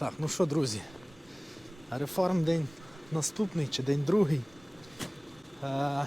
Так, ну що, друзі, рефарм день наступний чи день другий. Е,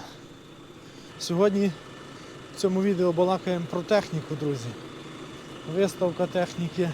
сьогодні в цьому відео балакаємо про техніку, друзі. Виставка техніки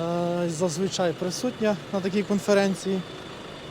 е, зазвичай присутня на такій конференції.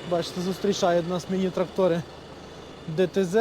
Бачите, зустрічають нас міні-трактори ДТЗ.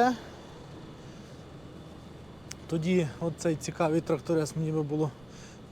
Тоді оцей цікавий тракторець мені би було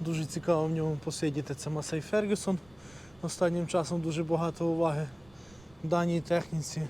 дуже цікаво в ньому посидіти. Це Масей Фергюсон. Останнім часом дуже багато уваги даній техніці.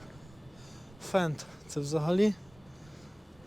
Фент це взагалі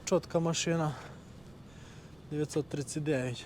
чітка машина 939.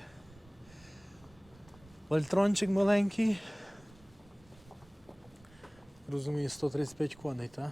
Вольтрончик маленький. Розумію, 135 коней, так?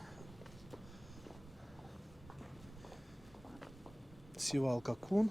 Сівалка Кун.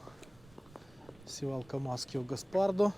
Сівалка Масків Гаспардо.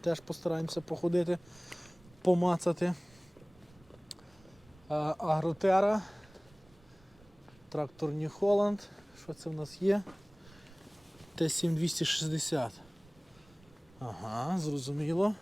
Теж постараємося походити, помацати. Е, агротера, трактор New Holland. Що це в нас є? Т-7260. Ага, зрозуміло.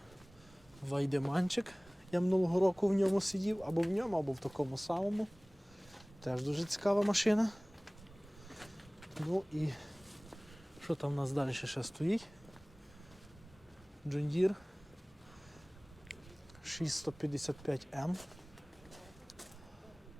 Вайдеманчик. Я минулого року в ньому сидів, або в ньому, або в такому самому. Теж дуже цікава машина. Ну і що там у нас далі ще стоїть? Джундір. 655М.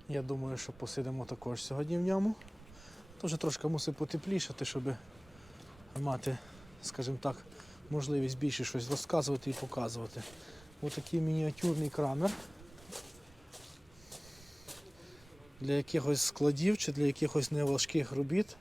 Я думаю, що посидимо також сьогодні в ньому. Тож трошки мусить потеплішати, щоб мати, скажімо так, можливість більше щось розказувати і показувати. Отакий мініатюрний крамер для якихось складів чи для якихось неважких робіт.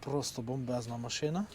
Просто бомбезна машина.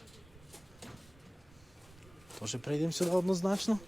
Тож прийдемо сюди однозначно.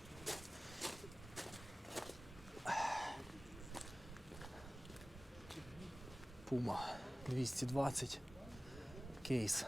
Puma 220 кейс.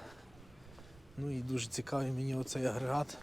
Ну і дуже цікавий мені оцей агрегат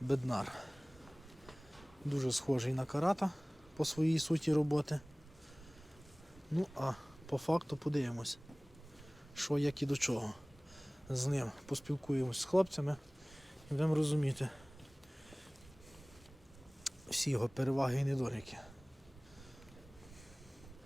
Беднар. Дуже схожий на карата по своїй суті роботи. Ну а по факту подивимось, що як і до чого. З ним поспілкуємось з хлопцями і будемо розуміти всі його переваги і недоліки.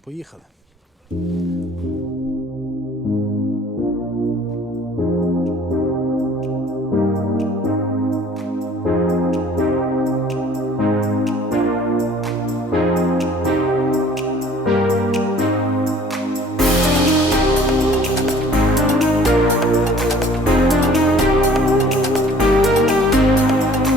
Поїхали. Так,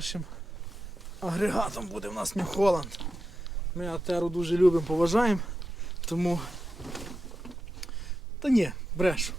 першим агрегатом буде в нас New Holland. Ми Атеру дуже любимо, поважаємо, тому. Та ні, брешу.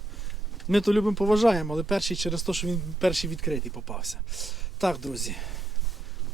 Ми то любимо поважаємо, але перший через те, що він перший відкритий попався. Так, друзі.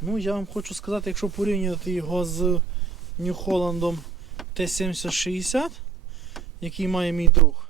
Ну, я вам хочу сказати, якщо порівнювати його з Holland T7060, який має мій друг.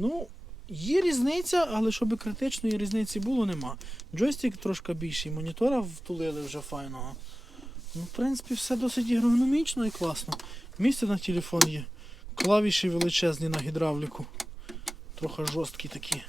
Ну, Є різниця, але щоб критичної різниці було, нема. Джойстик трошки більший, монітора втулили вже файного. Ну, в принципі, все досить ергономічно і класно. Місце на телефон є. Клавіші величезні на гідравліку. Трохи жорсткі такі.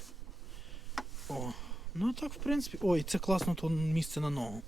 О. Ну так, в принципі. Ой, це класно то місце на ногу,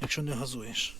якщо не газуєш.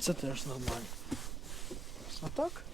Це теж нормально. А так,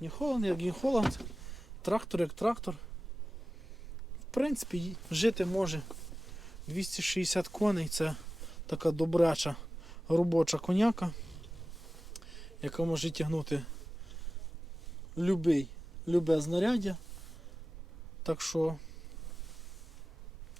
Ніхоланд як Ніхоланд, трактор як трактор. В принципі, жити може 260 коней, це така добрача робоча коняка, яка може тягнути любий, любе знаряддя. Так що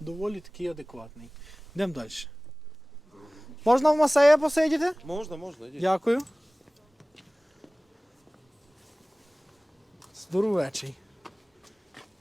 доволі такий адекватний. Йдемо далі. Можна в Масея посидіти? Можна, можна, йдіть. Дякую. Здоровечий.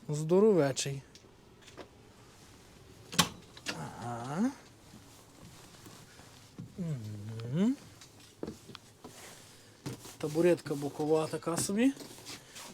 Здоровечий. Табуретка бокова така собі.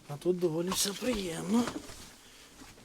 А тут доволі все приємно.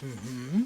Угу.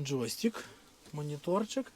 Джойстик, моніторчик.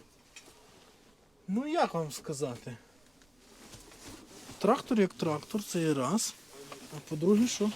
Ну як вам сказати? Трактор як трактор, це є раз. А по-друге, що?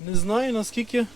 Не знаю наскільки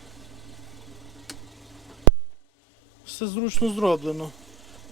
все зручно зроблено.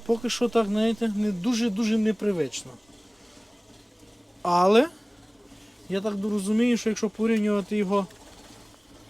Поки що так, знаєте, не дуже-дуже непривично. Але я так розумію, що якщо порівнювати його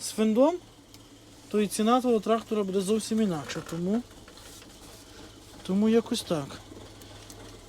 з фендом, то і ціна того трактора буде зовсім інакша. Тому, тому якось так.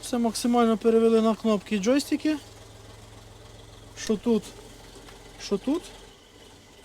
Все максимально перевели на кнопки джойстики. Що тут? Що тут?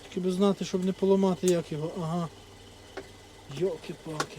Тільки би знати, щоб не поламати як його. Ага. Йоки-палки.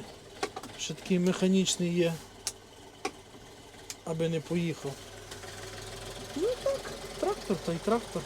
Ще такий механічний є. Аби не поїхав. Ну так, трактор та й трактор.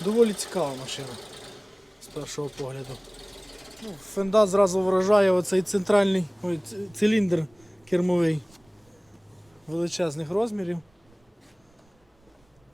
Доволі цікава машина з першого погляду. Ну, Фенда зразу вражає оцей центральний ой, циліндр кермовий величезних розмірів.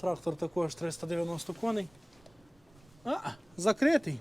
Трактор також 390 коней. А, закритий.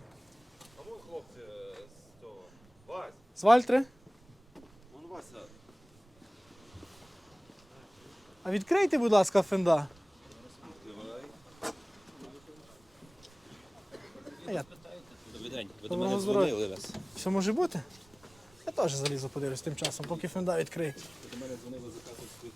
А вон хлопці е, з цього. Вась, З Вальтри. вон А відкрийте, будь ласка, фенда. Я, Добрий день. Ви до мене дзвонили раз. все може бути? Я теж залізу подивлюсь тим часом, поки фенда відкриє. Ви до мене дзвонили за.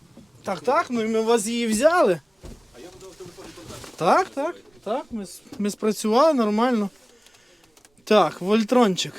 Так, так, ну і ми вас її взяли. А я буду в телефоні контакт. Так, так, так, ми, ми спрацювали нормально. Так, вольтрончик.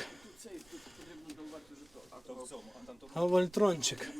А вольтрончик.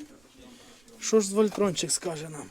Що ж вольтрончик скаже нам?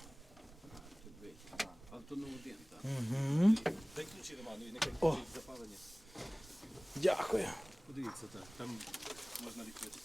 Угу. О. Дякую. Подивіться так, там можна відкрити.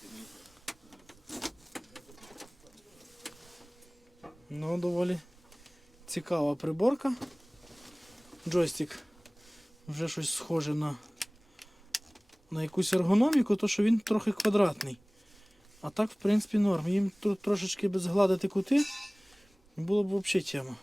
Ну, доволі цікава приборка. Джойстик вже щось схоже на, на якусь ергономіку, то що він трохи квадратний. А так, в принципі, норм. Їм тут трошечки би згладити кути, було б взагалі тема.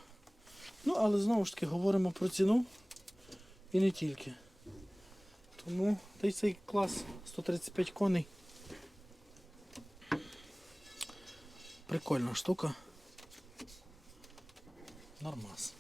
Ну, але знову ж таки говоримо про ціну і не тільки. Тому та й цей клас 135 коней. Прикольна штука. Нормас.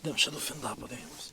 Йдемо ще до фінда подивимось.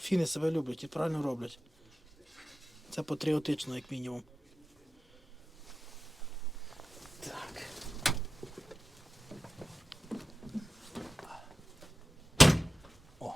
Фіни себе люблять і правильно роблять. Це патріотично, як мінімум. Так. О.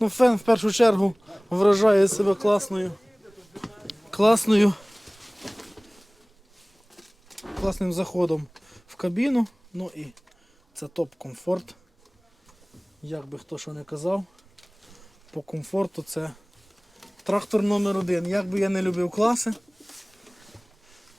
Ну, фен в першу чергу вражає себе класною. Класною. Класним заходом в кабіну. Ну і це топ комфорт. Як би хто що не казав, по комфорту це трактор номер один. Як би я не любив класи,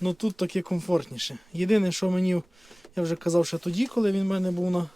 ну тут таке комфортніше. Єдине, що мені, я вже казав ще тоді, коли він в мене був на,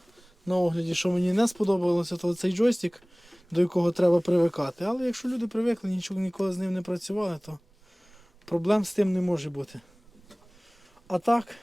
на огляді, що мені не сподобалося, то цей джойстик, до якого треба привикати. Але якщо люди привикли, нічого ніколи з ним не працювали, то проблем з тим не може бути. А так,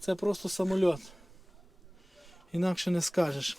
це просто самольот. Інакше не скажеш.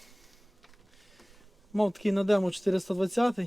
Мав такий на демо 420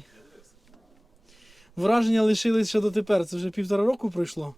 Враження лишились ще дотепер. Це вже півтора року пройшло.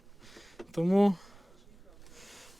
Тому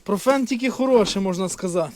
про фен тільки хороше, можна сказати.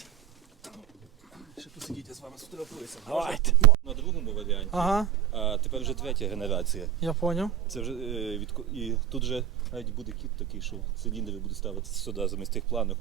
Я з вами сфотографуюся. Давайте. На другому варіанті. Ага, А тепер вже третя генерація. я поняв. Це вже е, від і тут вже навіть буде кіт такий, що циліндри буде ставити сюди замість тих планок.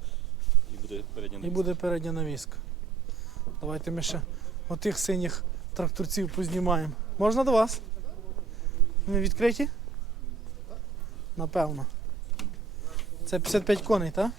І буде передня І навіска. буде передня навіска. Давайте ми ще отих синіх тракторців познімаємо. Можна до вас? Ми відкриті? Напевно. Це 55 коней, так?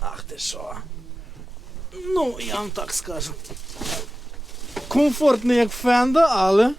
Ах ти що. Ну, я вам так скажу. Комфортний як фенда, але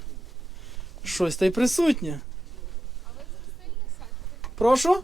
щось та й присутнє. Прошу?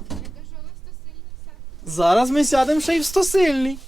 Зараз ми сядемо ще й в стосильний.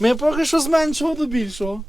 Ми поки що з меншого до більшого.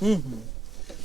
Угу.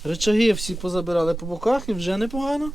Речаги всі позабирали по боках і вже непогано.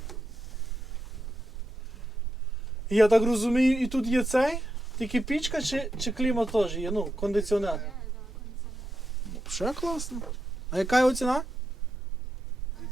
Я так розумію, і тут є цей? Тільки пічка чи, чи клімат теж є? Ну, кондиціонер. Ще класно. А яка його ціна? Цей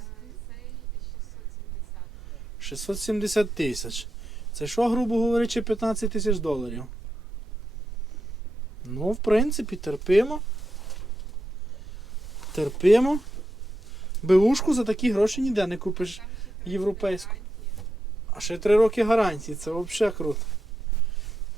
670. 670 тисяч. Це що, грубо говорячи, 15 тисяч доларів. Ну, в принципі, терпимо. Терпимо. Беушку за такі гроші ніде не купиш європейську. А ще 3 роки гарантії, це взагалі круто.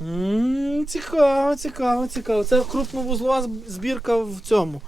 М цікаво, цікаво, цікаво. Це крупновузлова зб- збірка в цьому.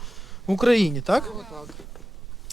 В Україні, так? Так,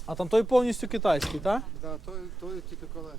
А там той повністю китайський, так? да, то, то тільки колеса.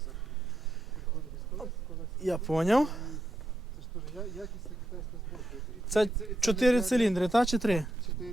Я поняв. Це ж теж я- якісна китайська зборка. Це 4 циліндри, так? Чи 3? Чотири.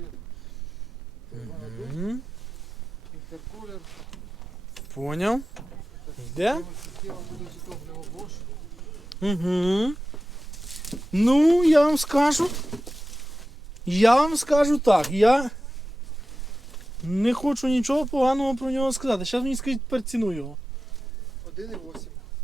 М, Інтеркулер. Поняв. Йде? Система буде топливо Bosch. Угу. Ну, я вам скажу. Я вам скажу так. Я не хочу нічого поганого про нього сказати. Зараз мені скажіть тепер ціну його. 1,8.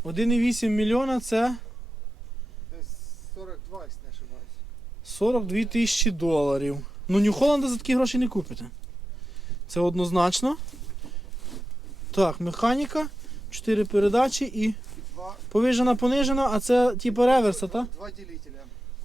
1,8 мільйона це Десь 42, якщо не ошибаюсь. 42 тисячі доларів. Ну, Нью-Холланда за такі гроші не купите. Це однозначно. Так, механіка, 4 передачі І два, повижена, понижена, а це типу реверса, так? два делителя.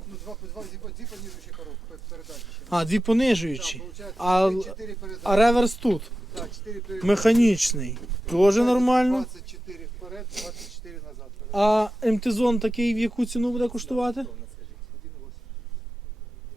Ну, два, два, два, дві понижуючі коробки, передачі ще. А, дві понижуючі. Получається, А- чотири- чотири передачі. А реверс тут. Так, чотири передачі. Механічний. Теж нормально. 24 вперед, 24 назад. А МТ-зон такий в яку ціну буде коштувати?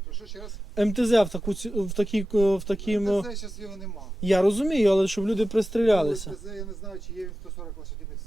То що ще раз? МТЗ в таку ці- в такій в такій. МТЗ зараз його нема. Я розумію, але щоб люди пристрілялися. МТЗ я не знаю, чи є він 140 лошадиних сил.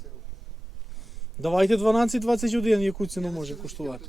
Давайте 12-21, яку ціну може коштувати.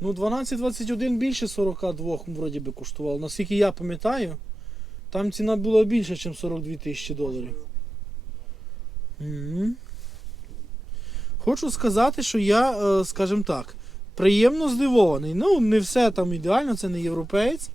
Ну, 12-21 більше 42 вроді би коштував. Наскільки я пам'ятаю, там ціна була більше, ніж 42 тисячі доларів. Мгм. Хочу сказати, що я, е, скажімо так, приємно здивований. Ну, не все там ідеально, це не європеєць.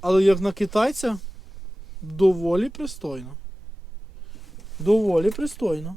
Але як на китайця, доволі пристойно. Доволі пристойно.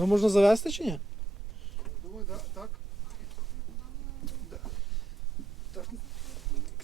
Ну, можна завести чи ні? Думаю, да, так.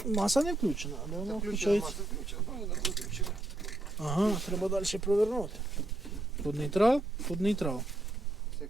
Маса не включена, але вона включається. маса, включена, правильно, включена. Ага, треба далі провернути. Тут нейтрал, тут нейтрал. Це.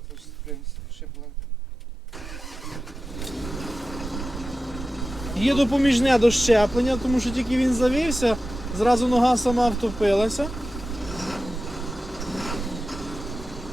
Є допоміжне до щеплення, тому що тільки він завівся, зразу нога сама втопилася.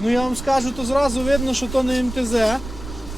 Ну я вам скажу, то зразу видно, що то не МТЗ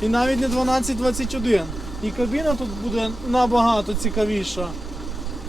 і навіть не 1221. І кабіна тут буде набагато цікавіша.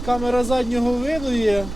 Камера заднього виду є.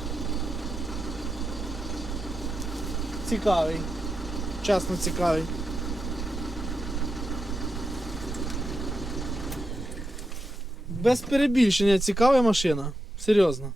Цікавий. Чесно цікавий. Без перебільшення цікава машина. Серйозно.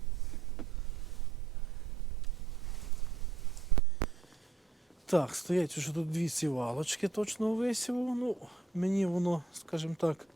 Так, стоять що тут дві сівалочки точно висіву. Ну, мені воно, скажімо так,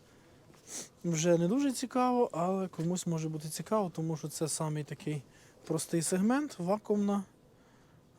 вже не дуже цікаво, але комусь може бути цікаво, тому що це самий такий простий сегмент, вакуумна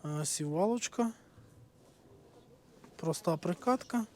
е, сівалочка. Проста прикатка.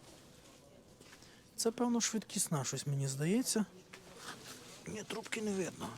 Це, певно, швидкісна щось, мені здається. Ні, трубки не видно,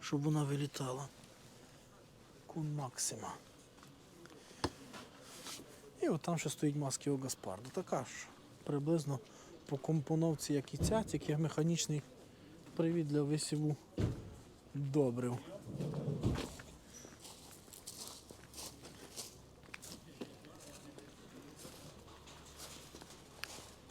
щоб вона вилітала. Кун Максима. І от там ще стоїть маски Гаспарда. Така ж приблизно по компоновці, як і ця, тільки механічний привід для висіву добрив.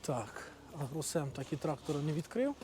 Так, агросем так і трактора не відкрив.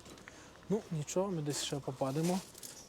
Ну, нічого, ми десь ще попадемо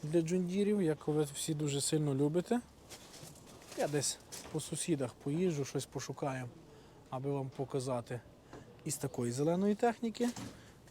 для джундірів, як ви всі дуже сильно любите. Я десь по сусідах поїжджу, щось пошукаю, аби вам показати, із такої зеленої техніки.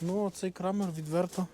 Ну, цей крамер відверто,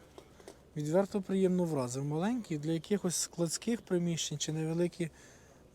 відверто приємно вразив. Маленький для якихось складських приміщень чи невеликі,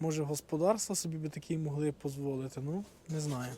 може, господарства собі би такі могли дозволити. Ну, не знаю.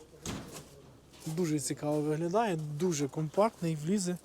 Дуже цікаво виглядає, дуже компактний, влізе,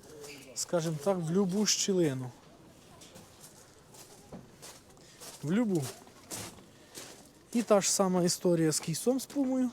скажімо так, в любу щілину. В любу. І та ж сама історія з кейсом з пумою.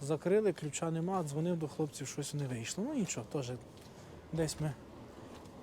Закрили, ключа нема, дзвонив до хлопців, щось не вийшло. Ну нічого, теж десь ми,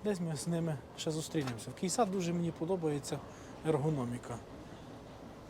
десь ми з ними ще зустрінемося. В кейса дуже мені подобається ергономіка.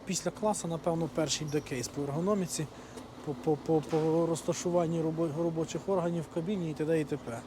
Після класу, напевно, перший буде кейс по ергономіці, по, по, по, по розташуванні робочих органів в кабіні і т.д. і т.п.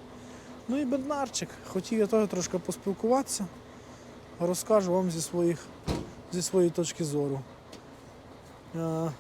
Ну і беднарчик. Хотів я теж трошки поспілкуватися. Розкажу вам зі, своїх, зі своєї точки зору. Е,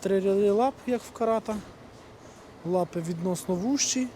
Три ряди лап, як в карата. Лапи відносно вущі,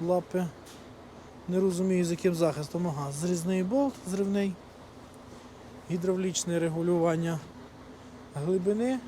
лапи не розумію з яким захистом. Ага, зрізний болт, зривний, гідравлічне регулювання глибини,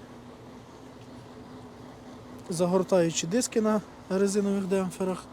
загортаючі диски на резинових демпферах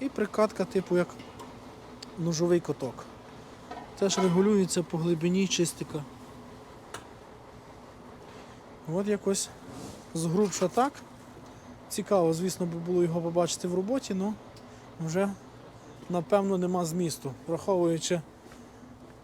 і прикатка типу як ножовий коток. Теж регулюється по глибині чистика. От якось згрубша так. Цікаво, звісно, би було його побачити в роботі, але вже напевно нема змісту, враховуючи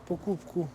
покупку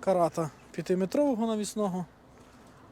карата 5-метрового навісного,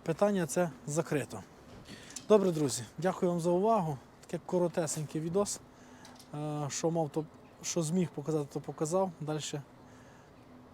питання це закрито. Добре, друзі, дякую вам за увагу. Таке коротесенький відос. Е, Що мав, то що зміг показати, то показав. Далі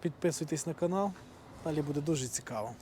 підписуйтесь на канал, далі буде дуже цікаво.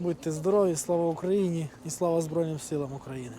Будьте здорові, слава Україні і слава Збройним силам України.